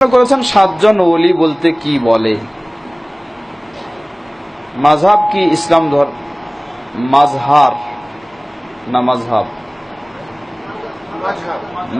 করেছেন, সাতজন ওলি বলতে কি বলে? মাঝহাব কি ইসলাম ধর মাঝহার না মাঝহাব?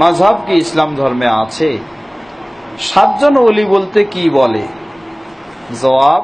মাঝহাব কি ইসলাম ধর্মে আছে? সাতজন ওলি বলতে কি বলে? জবাব,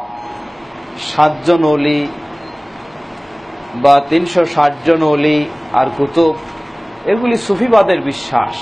সাতজন ওলি বা তিনশো ষাট জন ওলি আর কুতুব, এগুলি সুফিবাদের বিশ্বাস।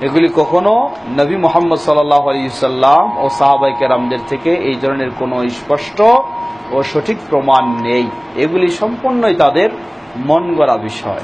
এগুলি কখনো নবী মোহাম্মদ সাল্লাহ আলাইসাল্লাম ও সাহাবাই কেরামদের থেকে এই ধরনের কোনো স্পষ্ট ও সঠিক প্রমাণ নেই। এগুলি সম্পূর্ণই তাদের মন গড়া বিষয়।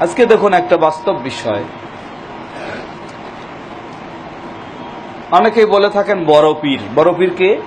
আজকে দেখুন একটা বাস্তব বিষয়। অনেকেই বলে থাকেন, বড় পীর। বড় পীর কে?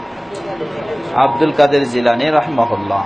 আব্দুল কাদের জিলানি, রাহমাহুল্লাহ।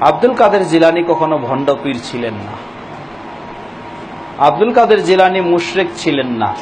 আব্দুল কাদের জিলানি কখনো ভণ্ড পীর ছিলেন না। আব্দুল কাদের জিলানি মুশরেক ছিলেন না।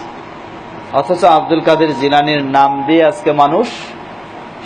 অথচ আব্দুল কাদের জিলানির নাম দিয়ে আজকে মানুষ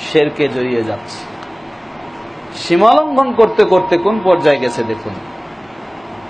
শেরকে জড়িয়ে যাচ্ছে। সীমালঙ্ঘন করতে করতে কোন পর্যায়ে গেছে দেখুন।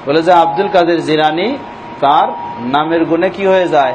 বলে যে আব্দুল কাদের জিলানি তার নামের গুণে কি হয়ে যায়?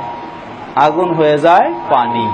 আগুন হয়ে যায় পানি।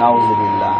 নাউজুবিল্লাহ।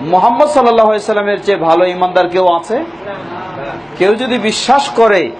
মোহাম্মদ সাল্লামের চেয়ে ভালো ইমানদার কেউ আছে? কেউ যদি বিশ্বাস করে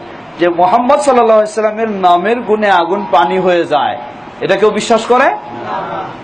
যে মোহাম্মদ সাল্লামের নামের গুণে আগুন পানি হয়ে যায়। এটা কেউ বিশ্বাস করে?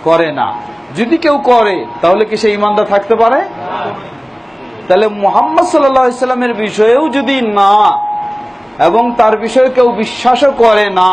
করে না। যদি কেউ করে, তাহলে কি সে ইমানদার থাকতে পারে? তাহলে মোহাম্মদ সাল্লামের বিষয়েও যদি না, এবং তার বিষয়ে কেউ বিশ্বাসও করে না,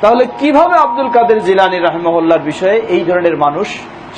তাহলে কীভাবে আব্দুল কাদের জিলানি রাহমহল্লার বিষয়ে এই ধরনের মানুষ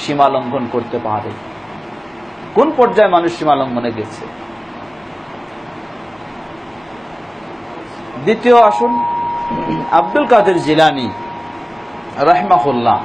সীমা লঙ্ঘন করতে পারে? কোন পর্যায়ে মানুষ সীমা লঙ্ঘনে গেছে? দ্বিতীয় আসুন, আব্দুল কাদের জিলানি, রাহমাহুল্লাহ।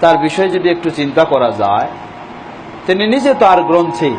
তার বিষয়ে যদি একটু চিন্তা করা যায়, তিনি নিজে তার গ্রন্থে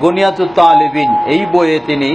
গনিয়াতুল তালিবিন, এই বইয়ে তিনি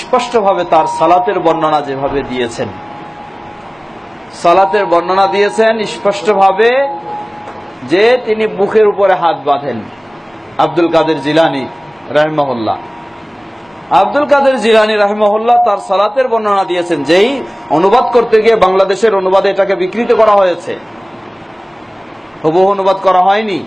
স্পষ্টভাবে তার সালাতের বর্ণনা যেভাবে দিয়েছেন। সালাতের বর্ণনা দিয়েছেন স্পষ্টভাবে যে তিনি বুকের উপরে হাত বাঁধেন, আব্দুল কাদের জিলানি, রাহমাহুল্লাহ। আব্দুল কাদের জিলানি রাহমহল্লা তার সালাতের বর্ণনা দিয়েছেন, যেই অনুবাদ করতে গিয়ে বাংলাদেশের অনুবাদে এটাকে বিকৃত করা হয়েছে। হুবহু অনুবাদ করা হয়নি।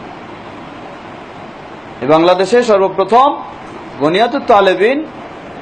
বাংলাদেশে সর্বপ্রথম গনিয়াতুত তালেবিন,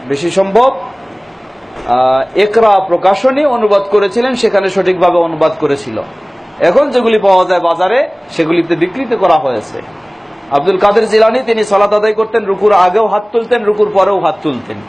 বেশি সম্ভব একরা প্রকাশনী অনুবাদ করেছিলেন, সেখানে সঠিকভাবে অনুবাদ করেছিল। এখন যেগুলি পাওয়া যায় বাজারে, সেগুলিতে বিকৃত করা হয়েছে। আব্দুল কাদের জিলানি, তিনি সালাত আদায় করতেন, রুকুর আগেও হাত তুলতেন, রুকুর পরেও হাত তুলতেন।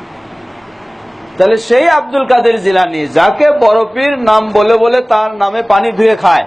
তাহলে সেই আব্দুল কাদের জিলানি, যাকে বরফির নাম বলে বলে তার নামে পানি ধুয়ে খায়,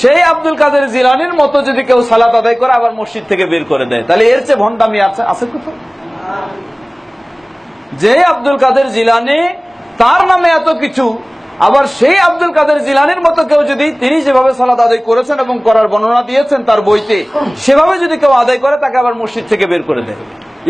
সেই আব্দুল কাদের জিলানির মতো যদি কেউ সালাত আদায় করে, আবার মসজিদ থেকে বের করে দেয়। তাহলে এর চেয়ে ভণ্ডামি আছে আছে কোথাও যে আব্দুল কাদের জিলানি, তার নামে এত কিছু আবার সেই আব্দুল কাদের জিলানির মতো কেউ যদি তিনি যেভাবে সালাদ আদায় করেছেন এবং করার বর্ণনা দিয়েছেন তার বইতে, সেভাবে যদি কেউ আদায় করে, তাকে আবার মসজিদ থেকে বের করে দেয়।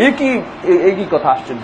এ কি এই কি কথা আশ্চর্য?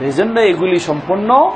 এই জন্য এগুলি সম্পূর্ণ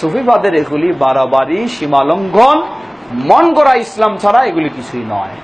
সুফিবাদের এগুলি বাড়াবাড়ি, সীমালঙ্ঘন মন গড়া ইসলাম ছাড়া এগুলি কিছুই নয়।